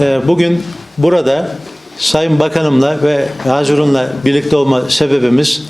Ee, Bugün burada Sayın Bakanımla ve Hazırun'la birlikte olma sebebimiz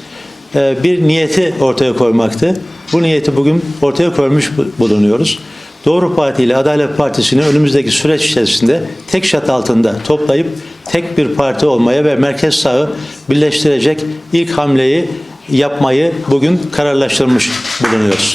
e, bir niyeti ortaya koymaktı. Bu niyeti bugün ortaya koymuş bu- bulunuyoruz. Doğru Parti ile Adalet Partisi'ni önümüzdeki süreç içerisinde tek şat altında toplayıp tek bir parti olmaya ve merkez sağı birleştirecek ilk hamleyi yapmayı bugün kararlaştırmış bulunuyoruz.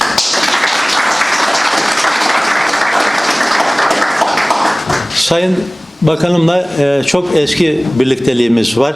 Sayın Bakanımla e, çok eski birlikteliğimiz var.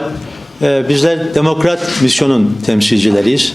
E, bizler Demokrat Misyon'un temsilcileriyiz.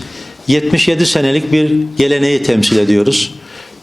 77 senelik bir geleneği temsil ediyoruz.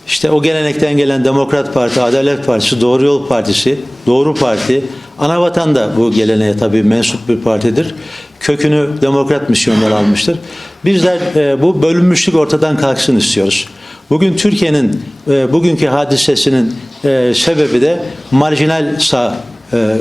İşte o gelenekten gelen Demokrat Parti, Adalet Partisi, Doğru Yol Partisi, Doğru Parti, Anavatan da bu geleneğe tabii mensup bir partidir. Kökünü Demokrat Misyon'dan almıştır. Bizler e, bu bölünmüşlük ortadan kalksın istiyoruz. Bugün Türkiye'nin e, bugünkü hadisesinin e, sebebi de marjinal sağ e, e,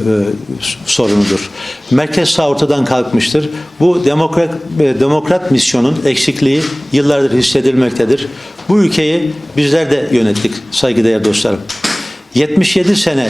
sorunudur. Merkez sağ ortadan kalkmıştır. Bu demokrat e, demokrat misyonun eksikliği yıllardır hissedilmektedir. Bu ülkeyi bizler de yönettik saygıdeğer dostlarım. 77 sene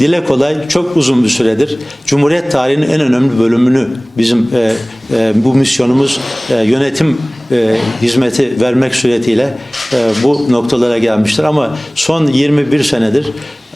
dile kolay çok uzun bir süredir. Cumhuriyet tarihinin en önemli bölümünü bizim e, e, bu misyonumuz e, yönetim e, hizmeti vermek suretiyle e, bu noktalara gelmiştir. Ama son 21 senedir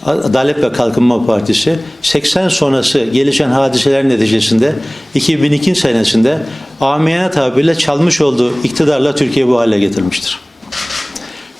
Adalet ve Kalkınma Partisi 80 sonrası gelişen hadiseler neticesinde 2002 senesinde amiyane tabirle çalmış olduğu iktidarla Türkiye bu hale getirmiştir.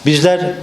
Bizler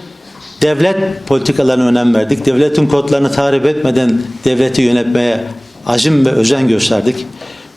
devlet politikalarına önem verdik. Devletin kodlarını tahrip etmeden devleti yönetmeye azim ve özen gösterdik.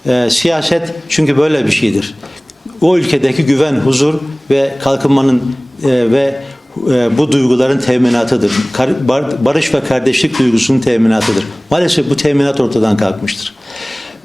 Ee, siyaset çünkü böyle bir şeydir. O ülkedeki güven, huzur ve kalkınmanın e, ve e, bu duyguların teminatıdır. Barış ve kardeşlik duygusunun teminatıdır. Maalesef bu teminat ortadan kalkmıştır.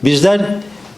Bizler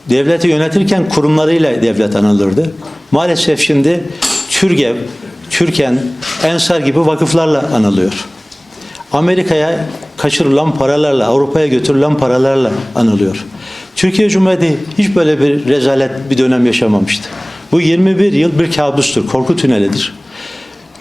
devleti yönetirken kurumlarıyla devlet anılırdı. Maalesef şimdi TÜRGEV, Türken, Ensar gibi vakıflarla anılıyor. Amerika'ya kaçırılan paralarla, Avrupa'ya götürülen paralarla anılıyor. Türkiye Cumhuriyeti hiç böyle bir rezalet bir dönem yaşamamıştı. Bu 21 yıl bir kabustur, korku tünelidir.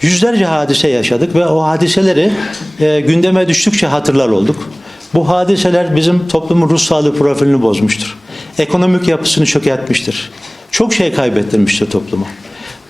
Yüzlerce hadise yaşadık ve o hadiseleri e, gündeme düştükçe hatırlar olduk. Bu hadiseler bizim toplumun ruh sağlığı profilini bozmuştur. Ekonomik yapısını çökertmiştir. Çok şey kaybettirmiştir topluma.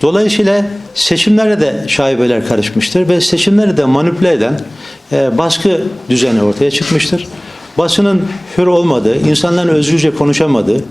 Dolayısıyla seçimlere de şaibeler karışmıştır ve seçimleri de manipüle eden e, baskı düzeni ortaya çıkmıştır. Basının hür olmadığı, insanların özgürce konuşamadığı,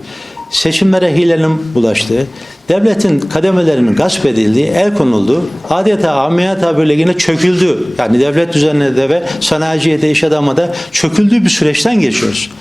seçimlere hilenin bulaştığı, devletin kademelerinin gasp edildiği, el konulduğu, adeta amiyane tabirle yine çöküldüğü, yani devlet düzenine ve sanayiciye de iş adama da çöküldüğü bir süreçten geçiyoruz.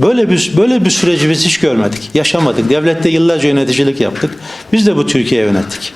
Böyle bir böyle bir süreci biz hiç görmedik, yaşamadık. Devlette yıllarca yöneticilik yaptık. Biz de bu Türkiye'yi yönettik.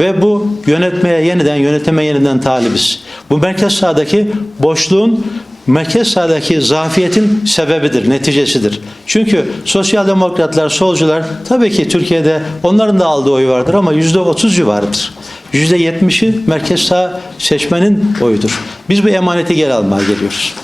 Ve bu yönetmeye yeniden, yönetime yeniden talibiz. Bu merkez sağdaki boşluğun merkez sağdaki zafiyetin sebebidir, neticesidir. Çünkü sosyal demokratlar, solcular tabii ki Türkiye'de onların da aldığı oy vardır ama yüzde otuz civarıdır. Yüzde yetmişi merkez sağ seçmenin oyudur. Biz bu emaneti geri almaya geliyoruz.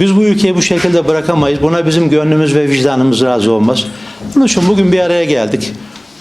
Biz bu ülkeyi bu şekilde bırakamayız. Buna bizim gönlümüz ve vicdanımız razı olmaz. Bunun için bugün bir araya geldik.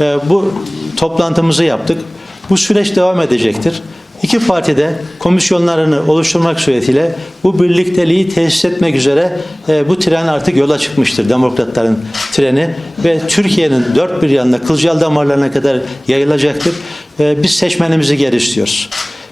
Ee, bu toplantımızı yaptık. Bu süreç devam edecektir. İki parti de komisyonlarını oluşturmak suretiyle bu birlikteliği tesis etmek üzere e, bu tren artık yola çıkmıştır. Demokratların treni ve Türkiye'nin dört bir yanına kılcal damarlarına kadar yayılacaktır. E, biz seçmenimizi geri istiyoruz.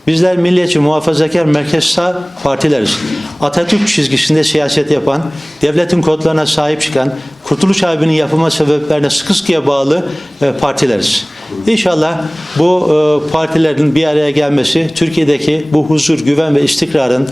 Bizler milliyetçi, muhafazakar, merkez sağ partileriz. Atatürk çizgisinde siyaset yapan, devletin kodlarına sahip çıkan, Kurtuluş Harbi'nin yapılma sebeplerine sıkı sıkıya bağlı e, partileriz. İnşallah bu e, partilerin bir araya gelmesi Türkiye'deki bu huzur, güven ve istikrarın,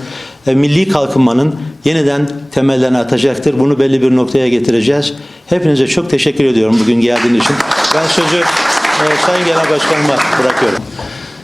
e, milli kalkınmanın yeniden temellerini atacaktır. Bunu belli bir noktaya getireceğiz. Hepinize çok teşekkür ediyorum bugün geldiğiniz için. Ben sözü e, Sayın Genel Başkanıma bırakıyorum.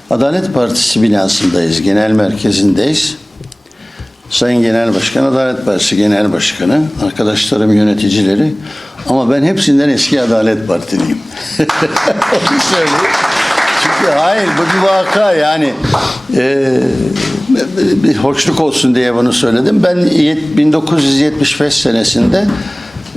Adalet Partisi binasındayız, genel merkezindeyiz. Sayın Genel Başkan, Adalet Partisi Genel Başkanı, arkadaşlarım yöneticileri ama ben hepsinden eski Adalet Partiliyim. Onu söyleyeyim. Çünkü hayır bu bir vaka yani e, bir hoşluk olsun diye bunu söyledim. Ben yet- 1975 senesinde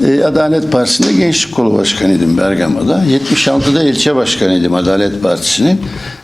e, Adalet Partisi'nde Gençlik Kolu Başkanıydım Bergama'da. 76'da ilçe başkanıydım Adalet Partisi'nin.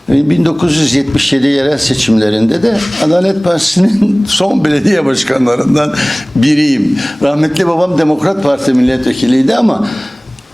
1977 yerel seçimlerinde de Adalet Partisi'nin son belediye başkanlarından biriyim. Rahmetli babam Demokrat Parti milletvekiliydi ama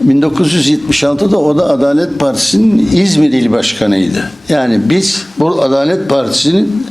1976'da o da Adalet Partisi'nin İzmir İl Başkanıydı. Yani biz bu Adalet Partisi'nin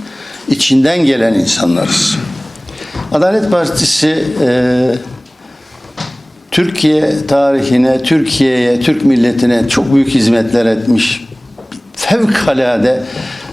içinden gelen insanlarız. Adalet Partisi eee Türkiye tarihine, Türkiye'ye, Türk milletine çok büyük hizmetler etmiş. Fevkalade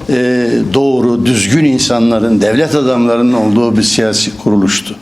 e, doğru, düzgün insanların, devlet adamlarının olduğu bir siyasi kuruluştu.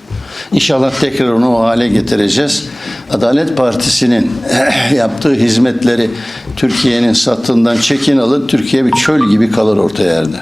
İnşallah tekrar onu o hale getireceğiz. Adalet Partisi'nin yaptığı hizmetleri Türkiye'nin sattığından çekin alın, Türkiye bir çöl gibi kalır orta yerde.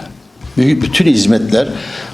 Bütün hizmetler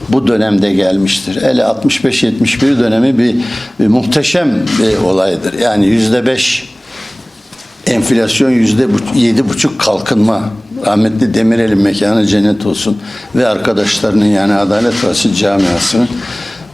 bu dönemde gelmiştir. Hele 65-71 dönemi bir, bir muhteşem bir olaydır. Yani yüzde beş enflasyon yüzde yedi buçuk kalkınma. Rahmetli Demirel'in mekanı cennet olsun ve arkadaşlarının yani Adalet Partisi camiasının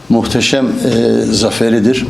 muhteşem e, zaferidir.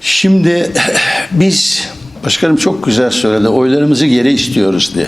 Şimdi biz başkanım çok güzel söyledi. Oylarımızı geri istiyoruz diye.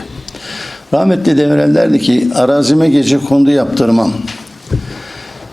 Rahmetli Demirel derdi ki arazime gece kondu yaptırmam.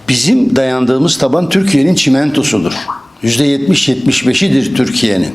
Bizim dayandığımız taban Türkiye'nin çimentosudur. Yüzde yetmiş yetmiş beşidir Türkiye'nin.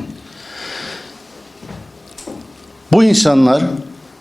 Bu insanlar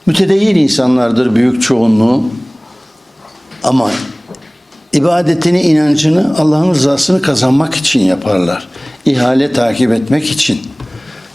mütedeyyin insanlardır büyük çoğunluğu. Ama ibadetini, inancını, Allah'ın rızasını kazanmak için yaparlar. İhale takip etmek için.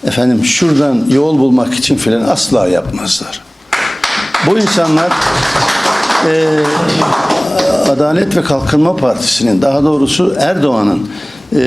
Efendim şuradan yol bulmak için filan asla yapmazlar. Bu insanlar e, Adalet ve Kalkınma Partisi'nin daha doğrusu Erdoğan'ın e,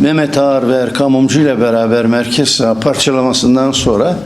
Mehmet Ağar ve Erkan Mumcu ile beraber merkez sağ parçalamasından sonra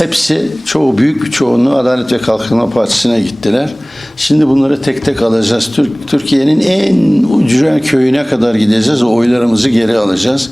hepsi çoğu büyük bir çoğunluğu Adalet ve Kalkınma Partisi'ne gittiler. Şimdi bunları tek tek alacağız. Türk, Türkiye'nin en ucra köyüne kadar gideceğiz. O oylarımızı geri alacağız.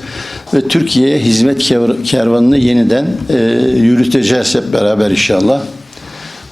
Ve Türkiye'ye hizmet kervanını yeniden e, yürüteceğiz hep beraber inşallah.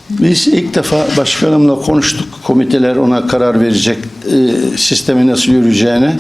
Biz ilk defa başkanımla konuştuk. Komiteler ona karar verecek e, sistemi nasıl yürüyeceğine.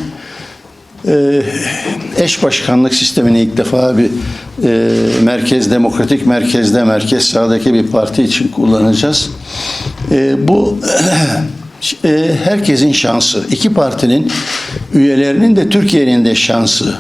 E, eş başkanlık sistemini ilk defa bir e, merkez demokratik merkezde merkez sağdaki bir parti için kullanacağız. E, bu e, herkesin şansı. İki partinin üyelerinin de Türkiye'nin de şansı.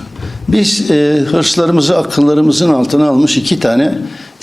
Biz e, hırslarımızı akıllarımızın altına almış iki tane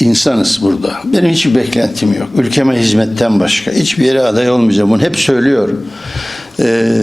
insanız burada. Benim hiçbir beklentim yok. Ülkeme hizmetten başka. Hiçbir yere aday olmayacağım. Bunu hep söylüyorum. Ee,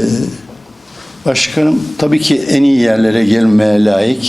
başkanım tabii ki en iyi yerlere gelmeye layık.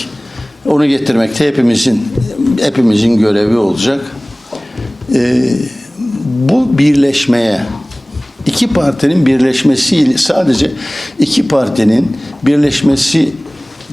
Onu getirmekte hepimizin hepimizin görevi olacak. Ee, bu birleşmeye iki partinin birleşmesiyle sadece iki partinin birleşmesi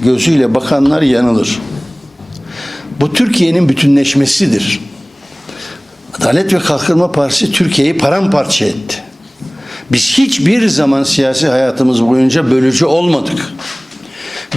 gözüyle bakanlar yanılır. Bu Türkiye'nin bütünleşmesidir. Adalet ve Kalkınma Partisi Türkiye'yi paramparça etti. Biz hiçbir zaman siyasi hayatımız boyunca bölücü olmadık.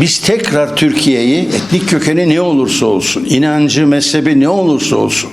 Biz tekrar Türkiye'yi etnik kökeni ne olursa olsun, inancı, mezhebi ne olursa olsun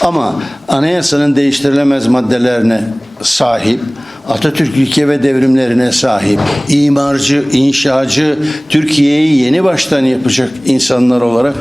ama anayasanın değiştirilemez maddelerine sahip, Atatürk ilke ve devrimlerine sahip, imarcı, inşacı, Türkiye'yi yeni baştan yapacak insanlar olarak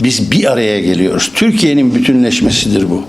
biz bir araya geliyoruz. Türkiye'nin bütünleşmesidir bu.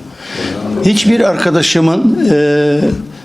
Hiçbir arkadaşımın e,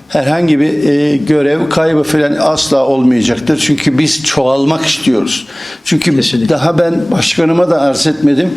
herhangi bir e, görev kaybı falan asla olmayacaktır. Çünkü biz çoğalmak istiyoruz. Çünkü Kesinlikle. daha ben başkanıma da arz etmedim.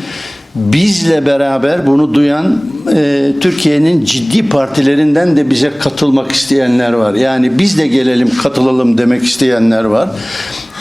Bizle beraber bunu duyan e, Türkiye'nin ciddi partilerinden de bize katılmak isteyenler var. Yani biz de gelelim katılalım demek isteyenler var.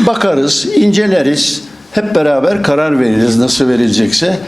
Bakarız, inceleriz. Hep beraber karar veririz nasıl verilecekse.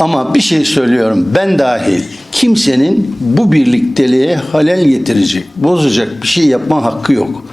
Ama bir şey söylüyorum ben dahil kimsenin bu birlikteliğe halel getirecek, bozacak bir şey yapma hakkı yok.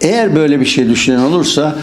Eğer böyle bir şey düşünen olursa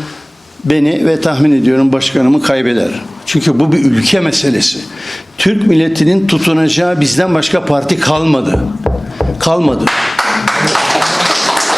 beni ve tahmin ediyorum başkanımı kaybeder. Çünkü bu bir ülke meselesi. Türk milletinin tutunacağı bizden başka parti kalmadı. Kalmadı.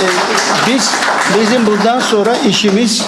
Ee, biz bizim bundan sonra işimiz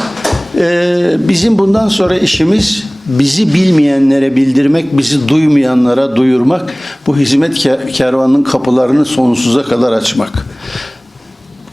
e, bizim bundan sonra işimiz bizi bilmeyenlere bildirmek, bizi duymayanlara duyurmak, bu hizmet ke- kervanının kapılarını sonsuza kadar açmak.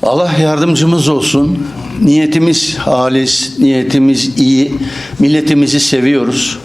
Allah yardımcımız olsun. Niyetimiz halis, niyetimiz iyi. Milletimizi seviyoruz.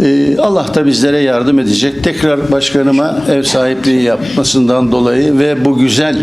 Ee, Allah da bizlere yardım edecek. Tekrar başkanıma ev sahipliği yapmasından dolayı ve bu güzel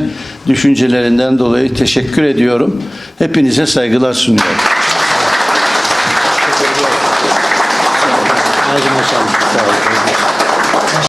düşüncelerinden dolayı teşekkür ediyorum. Hepinize saygılar sunuyorum.